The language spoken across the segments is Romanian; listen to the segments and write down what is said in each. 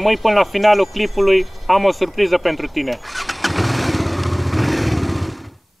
Rămâi până la finalul clipului, am o surpriză pentru tine.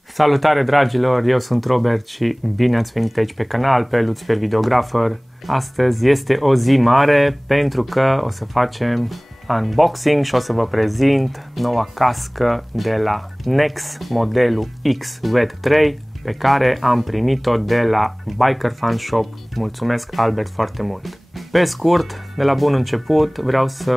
Salutare dragilor, eu sunt Robert și bine ați venit aici pe canal, pe Lucifer Videographer. Astăzi este o zi mare pentru că o să facem unboxing și o să vă prezint noua cască de la Nex, modelul X Red 3 pe care am primit-o de la Biker Fan Shop. Mulțumesc Albert foarte mult! Pe scurt, de la bun început, vreau să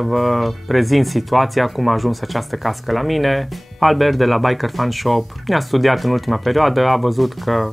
vă prezint situația, cum a ajuns această cască la mine. Albert de la Biker Fan Shop ne-a studiat în ultima perioadă, a văzut că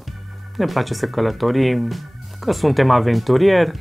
ne place să călătorim, că suntem aventurieri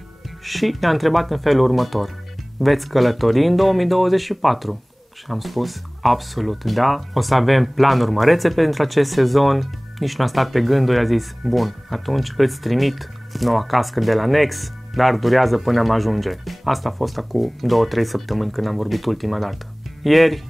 și ne-a întrebat în felul următor. Veți călători în 2024? Și am spus absolut da. O să avem planuri mărețe pentru acest sezon. Nici nu a stat pe gânduri, a zis, bun, atunci îți trimit noua cască de la Nex, dar durează până am ajunge. Asta a fost acum 2-3 săptămâni când am vorbit ultima dată. Ieri,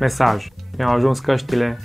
mesaj. Mi-au ajuns căștile,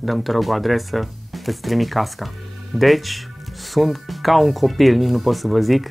dăm te rog o adresă, îți trimit casca. Deci, sunt ca un copil, nici nu pot să vă zic.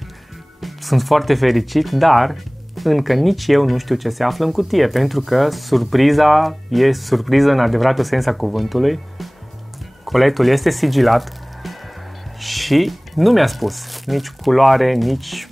Sunt foarte fericit, dar încă nici eu nu știu ce se află în cutie, pentru că surpriza e surpriză în adevăratul sens a cuvântului. Coletul este sigilat și nu mi-a spus nici culoare, nici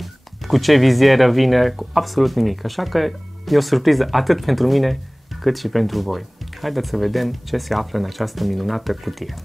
cu ce vizieră vine, cu absolut nimic. Așa că e o surpriză atât pentru mine cât și pentru voi. Haideți să vedem ce se află în această minunată cutie.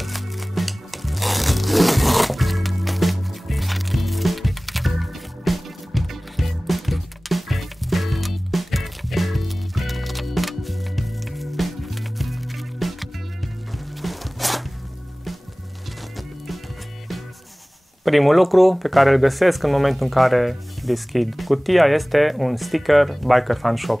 Primul lucru pe care îl găsesc în momentul în care deschid cutia este un sticker Biker Fan Shop.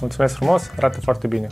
Mulțumesc frumos, arată foarte bine.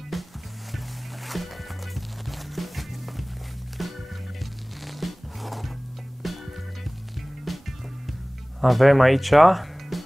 Avem aici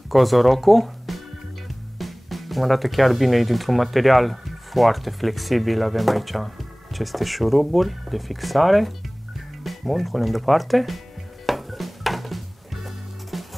Kozoroku. Mă dată chiar bine, e dintr-un material foarte flexibil. Avem aici aceste șuruburi de fixare. Bun, punem deoparte.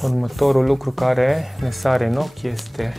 Următorul lucru care ne sare în ochi este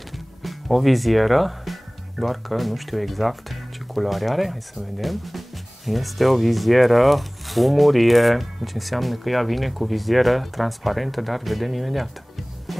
o vizieră, doar că nu știu exact ce culoare are, hai să vedem. Este o vizieră fumurie, deci înseamnă că ea vine cu vizieră transparentă, dar vedem imediat.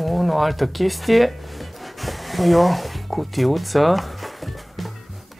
O, o altă chestie e o cutiuță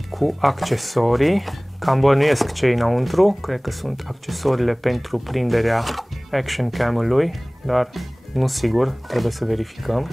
cu accesorii. Cam bănuiesc ce înăuntru, cred că sunt accesoriile pentru prinderea action cam-ului, dar nu sigur, trebuie să verificăm.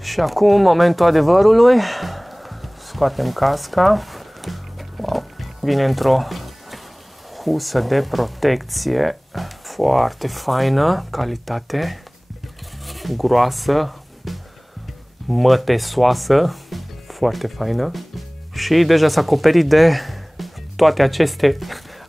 Și acum, momentul adevărului. Scoatem casca. Wow. Vine într-o husă de protecție foarte faină, calitate, groasă, mătesoasă, foarte faină. Și deja s-a acoperit de toate aceste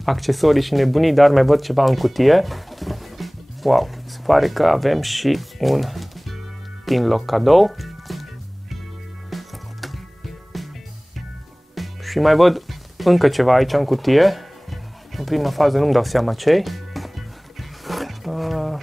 accesorii și nebunii, dar mai văd ceva în cutie. Wow, se pare că avem și un pin lock cadou. Și mai văd încă ceva aici în cutie. În prima fază nu-mi dau seama ce uh,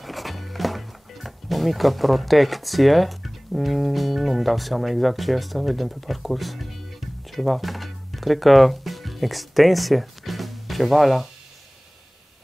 O mică protecție. Mm, nu-mi dau seama exact ce e asta, vedem pe parcurs. Ceva. Cred că extensie, ceva la,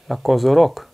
la cozoroc.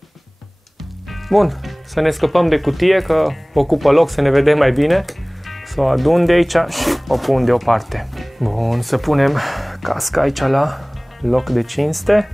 Bun, să ne scăpăm de cutie că ocupă loc să ne vedem mai bine. Să o adun de aici și o pun deoparte. Bun, să punem casca aici la loc de cinste.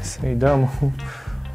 Să-i dăm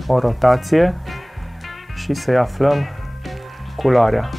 o rotație și să-i aflăm culoarea.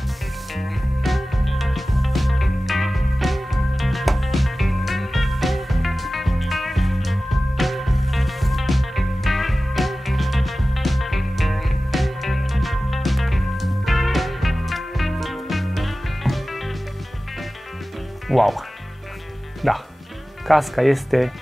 Casca este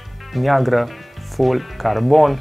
neagră, full carbon,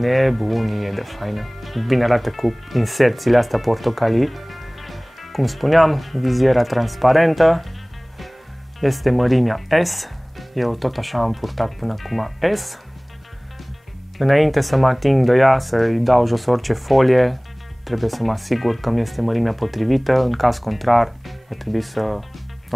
nebunie de faină. Bine arată cu inserțiile astea portocalii. Cum spuneam, viziera transparentă, este mărimea S, eu tot așa am purtat până acum S. Înainte să mă ating de ea, să-i dau jos orice folie, trebuie să mă asigur că mi este mărimea potrivită, în caz contrar va trebui să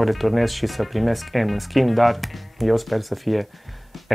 o returnez și să primesc M în schimb, dar eu sper să fie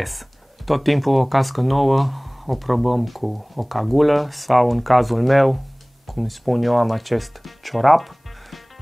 S. Tot timpul o cască nouă o probăm cu o cagulă sau în cazul meu, cum spun eu, am acest ciorap.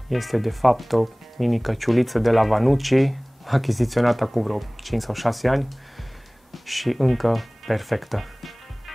Este de fapt o mini căciuliță de la Vanucci, achiziționată acum vreo 5 sau 6 ani și încă perfectă.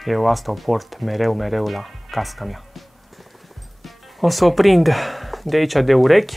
Eu asta o port mereu, mereu la casca mea. O să o prind de aici de urechi.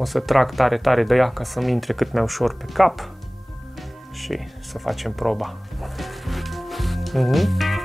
O să trag tare, tare de ea ca să-mi intre cât mai ușor pe cap și să facem proba. Mm-hmm.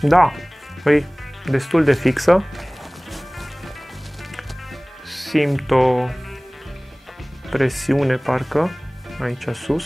Da, păi destul de fixă. Simt o presiune parcă aici sus.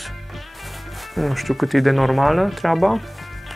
Nu știu cât e de normală treaba,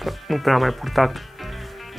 că nu prea am mai purtat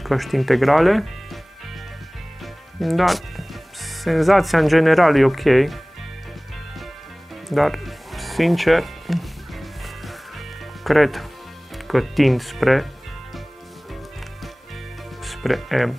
căști integrale. Dar senzația în general e ok. Dar, sincer, cred că tind spre spre M.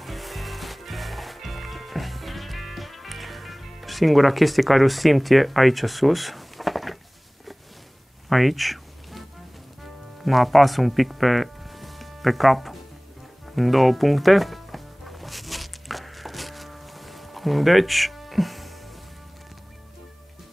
Singura chestie care o simt e aici sus. Aici. Mă apasă un pic pe, pe cap în două puncte. Deci,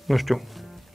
nu știu,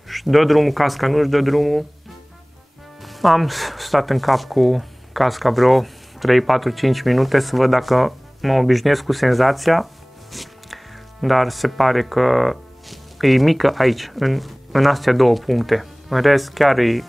își dă drumul casca, nu își dă drumul. Am stat în cap cu casca vreo 3, 4, 5 minute să văd dacă mă obișnuiesc cu senzația, dar se pare că e mică aici, în, în astea două puncte. În rest, chiar e,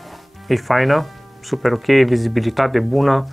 e faină, super ok, vizibilitate bună,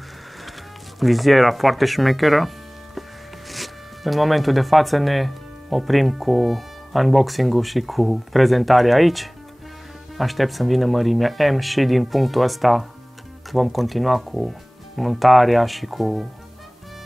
viziera foarte șmecheră. În momentul de față ne oprim cu unboxing-ul și cu prezentarea aici. Aștept să vină mărimea M și din punctul ăsta vom continua cu montarea și cu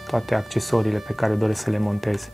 toate accesoriile pe care doresc să le montez.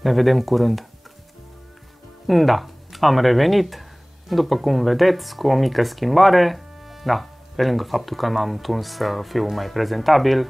Ne vedem curând. Da, am revenit, după cum vedeți, cu o mică schimbare. Da, pe lângă faptul că m-am tuns să fiu mai prezentabil,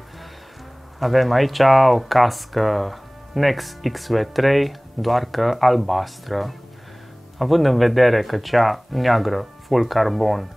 avem aici o cască Nex XV3, doar că albastră. Având în vedere că cea neagră full carbon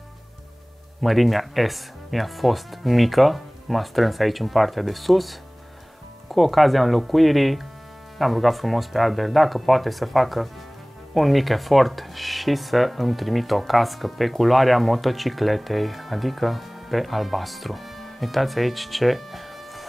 mărimea S mi-a fost mică, m-a strâns aici în partea de sus. Cu ocazia înlocuirii, am rugat frumos pe Albert dacă poate să facă un mic efort și să îmi trimit o cască pe culoarea motocicletei, adică pe albastru. Uitați aici ce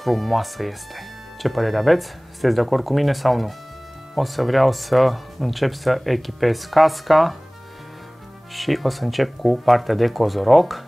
frumoasă este. Ce părere aveți? Sunteți de acord cu mine sau nu? O să vreau să încep să echipez casca și o să încep cu partea de cozoroc.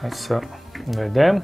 Hai să vedem.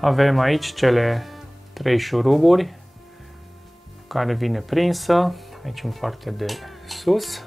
Avem aici cele trei șuruburi care vine prinsă aici în partea de sus.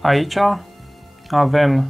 Aici avem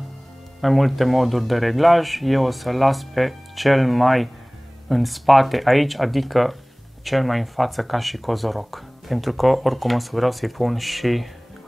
mai multe moduri de reglaj. Eu o să las pe cel mai în spate aici, adică cel mai în față ca și cozoroc. Pentru că oricum o să vreau să-i pun și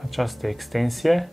această extensie,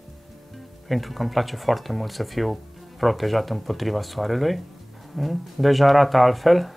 pentru că îmi place foarte mult să fiu protejat împotriva soarelui. Hmm? Deja arată altfel.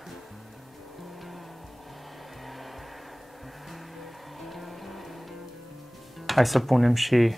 Hai să punem și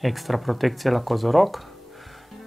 extra protecție la cozoroc.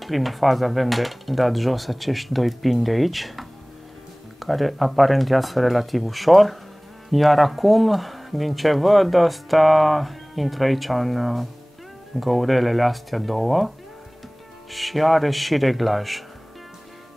Prima fază avem de dat jos acești doi pini de aici, care aparent iasă relativ ușor. Iar acum, din ce văd, asta intră aici în uh, găurelele astea două și are și reglaj.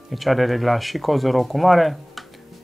Deci are reglaj și cozorocul mare,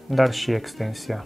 dar și extensia.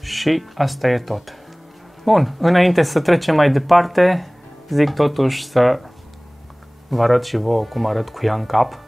Și asta e tot. Bun, înainte să trecem mai departe, zic totuși să Vă arăt și vouă cum arăt cu ea în cap.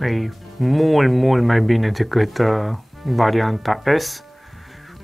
E mult, mult mai bine decât uh, varianta S.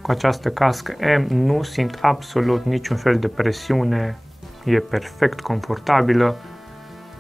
Cu această cască M nu simt absolut niciun fel de presiune, e perfect confortabilă.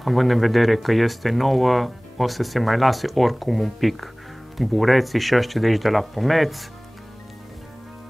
Având în vedere că este nouă, o să se mai lase oricum un pic bureții și ăștia de aici de la pomeț,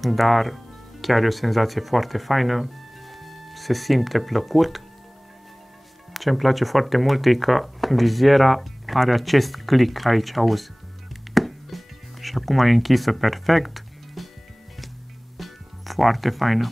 dar chiar e o senzație foarte faină, se simte plăcut. Ce îmi place foarte mult e că viziera are acest click aici, auzi. Și acum e închisă perfect. Foarte faină.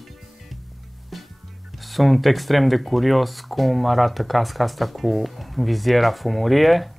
Sunt extrem de curios cum arată casca asta cu viziera fumurie,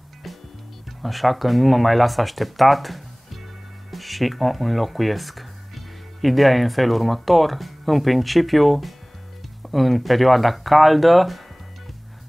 așa că nu mă mai las așteptat și o înlocuiesc. Ideea e în felul următor, în principiu, în perioada caldă,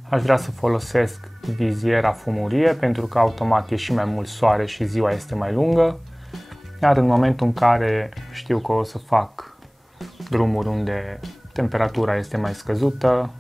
aș vrea să folosesc viziera fumurie pentru că automat e și mai mult soare și ziua este mai lungă, iar în momentul în care știu că o să fac drumuri unde temperatura este mai scăzută,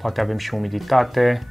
poate avem și umiditate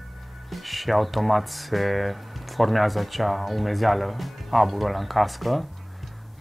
și automat se formează acea umezeală, aburul ăla în cască,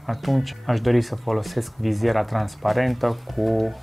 atunci aș dori să folosesc viziera transparentă cu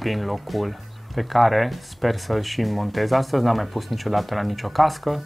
pin locul pe care sper să-l și montez astăzi, n-am mai pus niciodată la nicio cască,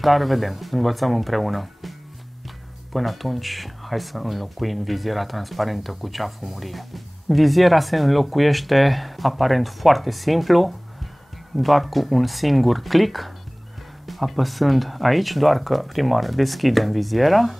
dar vedem, învățăm împreună. Până atunci, hai să înlocuim viziera transparentă cu cea fumurie. Viziera se înlocuiește aparent foarte simplu, doar cu un singur click, apăsând aici, doar că prima oară deschidem viziera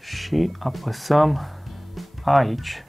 și apăsăm aici.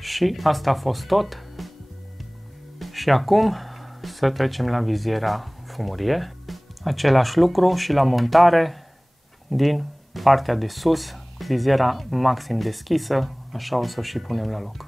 Și asta a fost tot. Și acum să trecem la viziera fumurie. Același lucru și la montare din partea de sus, viziera maxim deschisă, așa o să o și punem la loc.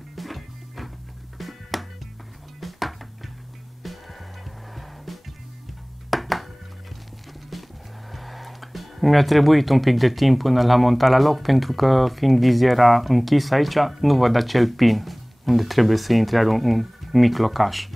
Mi-a trebuit un pic de timp până la monta la loc pentru că fiind viziera închisă aici, nu văd acel pin unde trebuie să intre un, un mic locaș.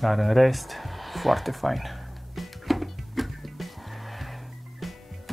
Dar în rest, foarte fain.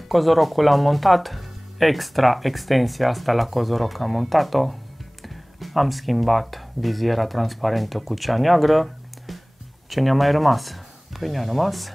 Cozorocul am montat, extra extensia asta la cozoroc am montat-o. Am schimbat viziera transparentă cu cea neagră. Ce ne-a mai rămas? Păi ne-a rămas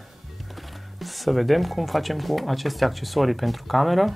să vedem cum facem cu aceste accesorii pentru cameră.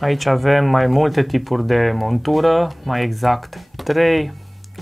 Aici avem mai multe tipuri de montură, mai exact 3,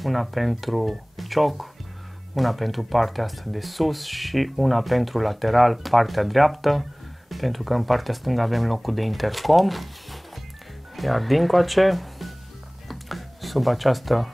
una pentru cioc, una pentru partea asta de sus și una pentru lateral, partea dreaptă, pentru că în partea stângă avem locul de intercom. Iar dincoace, sub această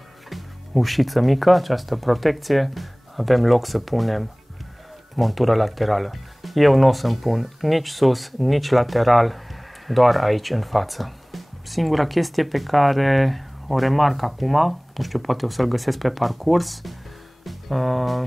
ușiță mică, această protecție, avem loc să punem montură laterală. Eu nu o să-mi pun nici sus, nici lateral, doar aici în față. Singura chestie pe care o remarc acum, nu știu, poate o să-l găsesc pe parcurs, uh,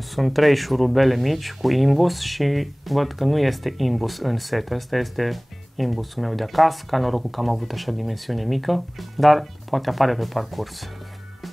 sunt trei șurubele mici cu imbus și văd că nu este imbus în set. Asta este imbusul meu de acasă, ca norocul că am avut așa dimensiune mică, dar poate apare pe parcurs.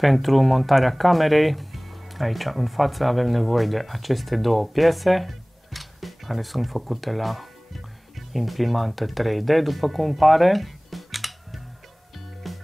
Pentru montarea camerei, aici în față avem nevoie de aceste două piese, care sunt făcute la imprimantă 3D, după cum pare.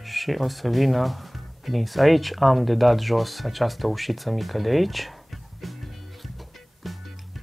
Și o să vină prins aici. Am de dat jos această ușiță mică de aici.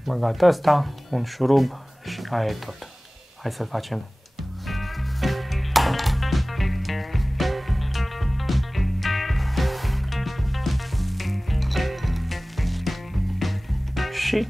Băgat asta, un șurub și aia e tot. Hai să-l facem. Și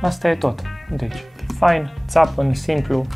asta e tot. Deci, fain, țapăn, simplu,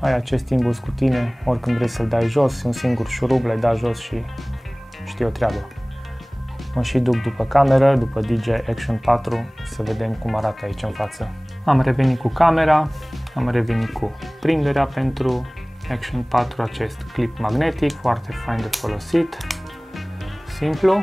ai acest imbus cu tine, oricând vrei să-l dai jos, un singur șurub, l-ai dat jos și știi o treabă. Mă și duc după cameră, după DJ Action 4, să vedem cum arată aici în față. Am revenit cu camera, am revenit cu prinderea pentru Action 4, acest clip magnetic, foarte fain de folosit, simplu.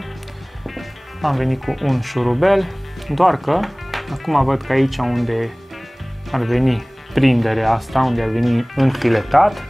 Am venit cu un șurubel, doar că Acum văd că aici unde ar veni prinderea asta, unde ar veni înfiletat,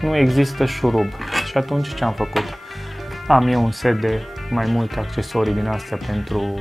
nu există șurub. Și atunci ce am făcut? Am eu un set de mai multe accesorii din astea pentru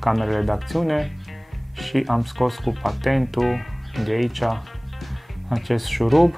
camerele de acțiune și am scos cu patentul de aici acest șurub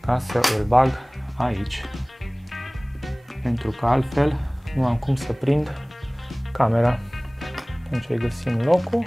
ca să îl bag aici. Pentru că altfel nu am cum să prind camera atunci îi găsim locul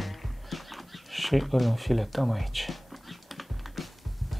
și îl înfiletăm aici.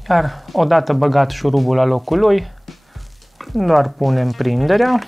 Iar odată băgat șurubul la locul lui doar punem prinderea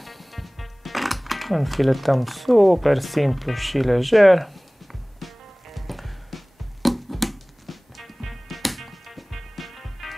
înfiletăm super simplu și lejer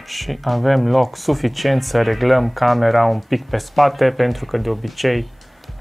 și avem loc suficient să reglăm camera un pic pe spate pentru că de obicei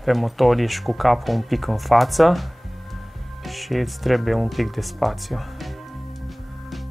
pe motor ești cu capul un pic în față și îți trebuie un pic de spațiu.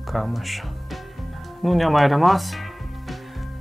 Cam așa. Nu ne-a mai rămas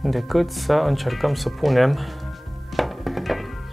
decât să încercăm să punem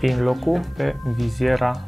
pin locul pe viziera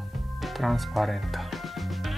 transparentă.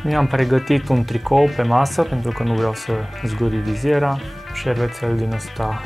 Mi-am pregătit un tricou pe masă pentru că nu vreau să zguri viziera, șervețel din ăsta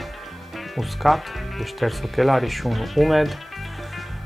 uscat, de șters ochelarii și unul umed.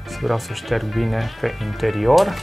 Să vreau să șterg bine pe interior.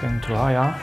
Pentru aia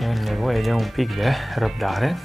e nevoie de un pic de răbdare.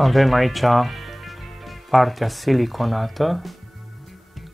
Avem aici partea siliconată,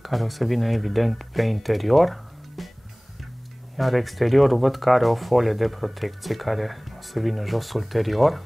care o să vină evident pe interior, iar exteriorul văd că are o folie de protecție care o să vină jos ulterior.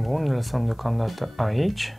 Bun, le lăsăm deocamdată aici.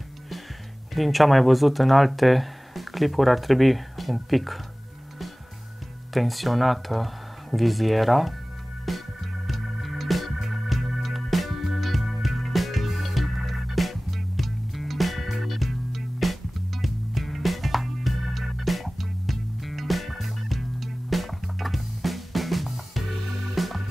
Din ce am mai văzut în alte clipuri ar trebui un pic tensionată viziera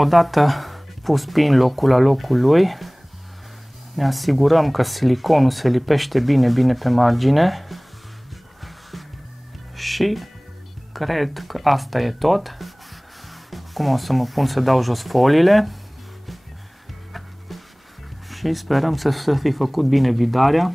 Odată pus pin locul la locul lui, ne asigurăm că siliconul se lipește bine, bine pe margine și cred că asta e tot. Acum o să mă pun să dau jos foliile și sperăm să, să fi făcut bine vidarea,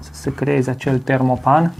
să se creeze acel termopan.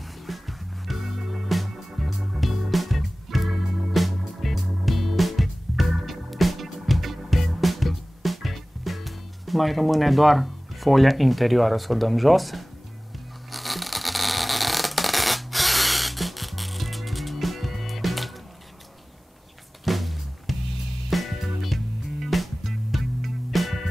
Rămâne doar folia interioară să o dăm jos.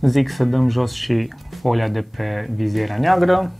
Zic să dăm jos și folia de pe viziera neagră.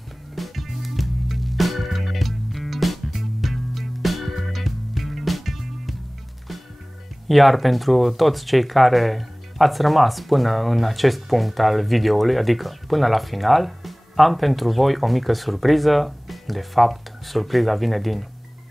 Iar pentru toți cei care ați rămas până în acest punct al videoului, adică până la final, am pentru voi o mică surpriză. De fapt, surpriza vine din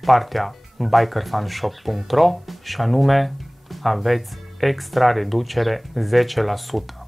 partea bikerfanshop.ro și anume aveți extra reducere 10%.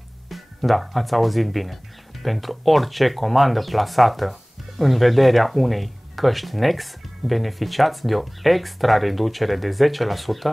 Da, ați auzit bine. Pentru orice comandă plasată în vederea unei căști Nex, beneficiați de o extra reducere de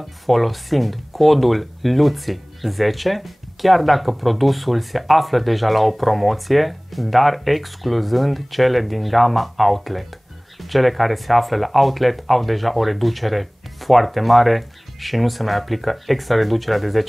10% folosind codul LUCI10, chiar dacă produsul se află deja la o promoție, dar excluzând cele din gama Outlet. Cele care se află la Outlet au deja o reducere foarte mare și nu se mai aplică extra reducerea de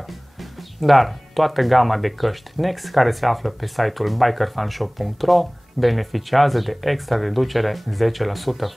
10%. Dar toată gama de căști Nex care se află pe site-ul bikerfanshop.ro beneficiază de extra reducere 10%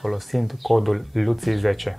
folosind codul LUCI10.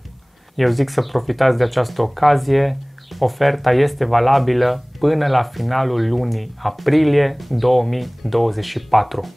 Eu zic să profitați de această ocazie, oferta este valabilă până la finalul lunii aprilie 2024.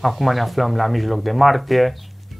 Acum ne aflăm la mijloc de martie,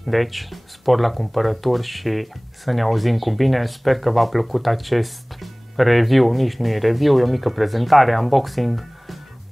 deci spor la cumpărături și să ne auzim cu bine. Sper că v-a plăcut acest review, nici nu e review, e o mică prezentare, unboxing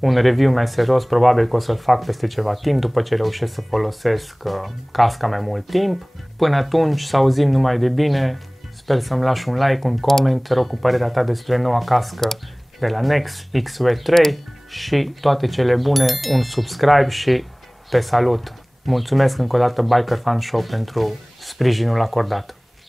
un review mai serios probabil că o să-l fac peste ceva timp după ce reușesc să folosesc uh, casca mai mult timp. Până atunci să auzim numai de bine, sper să-mi lași un like, un coment, rog cu părerea ta despre noua cască de la Nex XV3 și toate cele bune, un subscribe și pe salut! Mulțumesc încă o dată Biker Fan Show pentru sprijinul acordat.